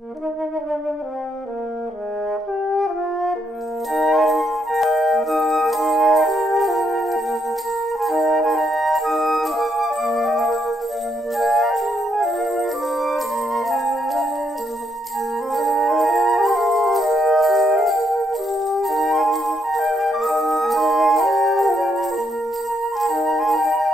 Mm-hmm.